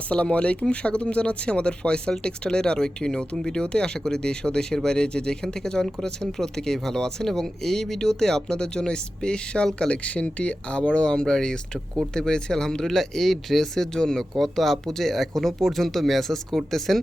আসসালামু আলাইকুম, স্বাগতম জানাচ্ছি আমাদের ফয়সাল টেক্সটাইলের আরও একটি নতুন ভিডিওতে। আশা করি দেশ ও দেশের বাইরে যে যেখান থেকে জয়েন করেছেন প্রত্যেকেই ভালো আছেন এবং এই ভিডিওতে আপনাদের জন্য স্পেশাল কালেকশনটি আবারও আমরা রেজিস্টার করতে পেরেছি। আলহামদুলিল্লাহ, এই ড্রেসের জন্য কত আপু যে এখনও পর্যন্ত মেসেজ করতেছেন।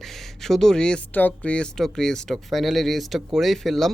শুধু restock restock restock finally restock করেই ফেললাম।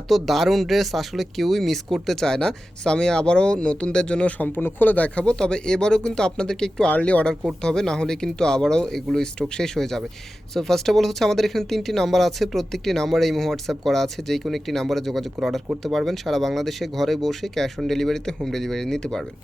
এত দারুণ ড্রেস আসলে কেউই মিস করতে চায় না। সো আমি আবারও নতুনদের জন্য সম্পূর্ণ খুলে দেখাবো। তবে এবারও কিন্তু আপনাদেরকে একটু আর্লি অর্ডার করতে হবে, না হলে কিন্তু আবারও এগুলো স্টক শেষ হয়ে যাবে। সো ফার্স্ট অফ অল হচ্ছে আমাদের এখানে তিনটি নাম্বার আছে। প্রত্যেকটি নাম্বারে এই হোয়াটসঅ্যাপ করা আছে। যে কোনো একটি নাম্বারে যোগাযোগ করে অর্ডার করতে পারবেন। সারা বাংলাদেশে ঘরে বসে ক্যাশ অন ডেলিভারিতে হোম ডেলিভারি নিতে পারবেন।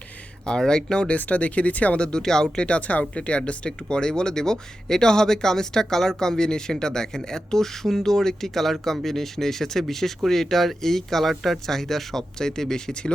আর রাইট নাও ড্রেসটা দেখিয়ে দিচ্ছি। আমাদের দুটি আউটলেট আছে। আউটলেটের অ্যাড্রেসটা একটু পরেই বলে দেবো। এটা হবে কামিজটা কালার কম্বিনেশনটা দেখেন। এত সুন্দর একটি কালার কম্বিনেশন এসেছে। বিশেষ করে এটার এই কালারটার চাহিদা সবচাইতে বেশি ছিল।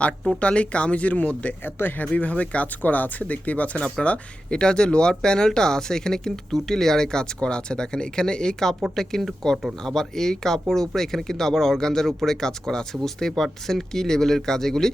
আর টোটালি কামিজের মধ্যে এত হ্যাভিভাবে কাজ করা আছে। দেখতেই পাচ্ছেন আপনারা। এটার যে লোয়ার প্যানেলটা আছে, এখানে কিন্তু দুটি লেয়ারে কাজ করা আছে। দেখেন, এখানে এই কাপড়টা কিন্তু কটন আবার এই কাপড়ের উপরে, এখানে কিন্তু আবার অর্গানজার উপরে কাজ করা আছে। বুঝতেই পারতেছেন কি লেভেলের কাজ এগুলি?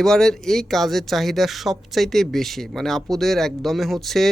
এবারের এই কাজের চাহিদা সবচাইতে বেশি মানে আপুদের একদমই হচ্ছে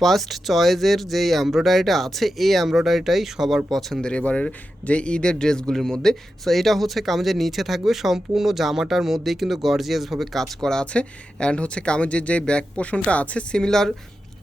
ফার্স্ট চয়েসের যে এমব্রয়ডারিটা আছে, এই এমব্রয়ডারিটাই সবার পছন্দের এবারের যে ঈদের ড্রেসগুলির মধ্যে। সো এটা হচ্ছে কামিজের নিচে থাকবে, সম্পূর্ণ জামাটার মধ্যেই কিন্তু গর্জিয়াসভাবে কাজ করা আছে। অ্যান্ড হচ্ছে কামিজের যে ব্যাক পোর্শনটা আছে সিমিলার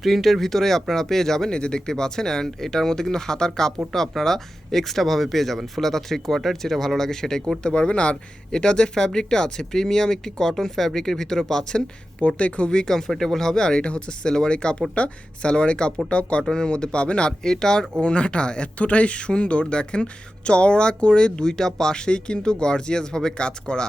প্রিন্টের ভিতরে আপনারা পেয়ে যাবেন, এই যে দেখতে পাচ্ছেন অ্যান্ড এটার মধ্যে কিন্তু হাতার কাপড়টা আপনারা এক্সট্রাভাবে পেয়ে যাবেন। ফুলাতা থ্রি কোয়ার্টার যেটা ভালো লাগে সেটাই করতে পারবেন। আর এটা যে ফ্যাব্রিকটা আছে প্রিমিয়াম একটি কটন ফ্যাব্রিকের ভিতরে পাচ্ছেন, পরতে খুবই কমফোর্টেবল হবে। আর এটা হচ্ছে সেলোয়ারি কাপড়টা, সালোয়ারি কাপড়টাও কটনের মধ্যে পাবেন। আর এটার ওড়নাটা এতটাই সুন্দর, দেখেন, চওড়া করে দুইটা পাশেই কিন্তু গর্জিয়াসভাবে কাজ করা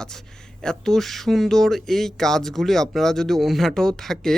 আছে। এত সুন্দর এই কাজগুলি, আপনারা যদি ওনাটাও থাকে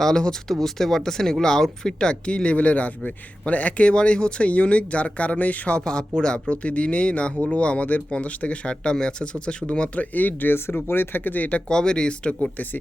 তাহলে হচ্ছে তো বুঝতে পারতেছেন এগুলো আউটফিটটা কী লেভেলের আসবে। মানে একেবারেই হচ্ছে ইউনিক যার কারণেই সব আপুরা প্রতিদিনেই না হলেও আমাদের পঞ্চাশ থেকে ষাটটা মেসেজ হচ্ছে শুধুমাত্র এই ড্রেসের উপরেই থাকে যে এটা কবে রেজিস্টার করতেছি।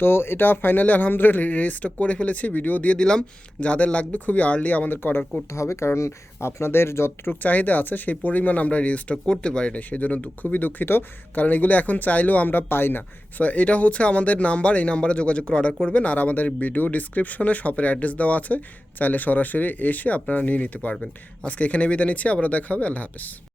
তো এটা ফাইনালি আলহামদুলিল্লাহ রেজিস্টার করে ফেলেছি ভিডিও দিয়ে দিলাম। যাদের লাগবে খুবই আর্লি আমাদেরকে অর্ডার করতে হবে, কারণ আপনাদের যতটুকু চাহিদা আছে সেই পরিমাণ আমরা রেজিস্টার করতে পারি না সেই জন্য খুবই দুঃখিত। কারণ এগুলো এখন চাইলেও আমরা পাই না। সো এটা হচ্ছে আমাদের নাম্বার এই নাম্বারে যোগাযোগ করে অর্ডার করবেন, আর আমাদের ভিডিও ডিসক্রিপশনে শপের অ্যাড্রেস দেওয়া আছে, চাইলে সরাসরি এসে আপনারা নিয়ে নিতে পারবেন। আজকে এখানে বিদায় নিচ্ছি আবার দেখা হবে, আল্লাহ হাফেজ।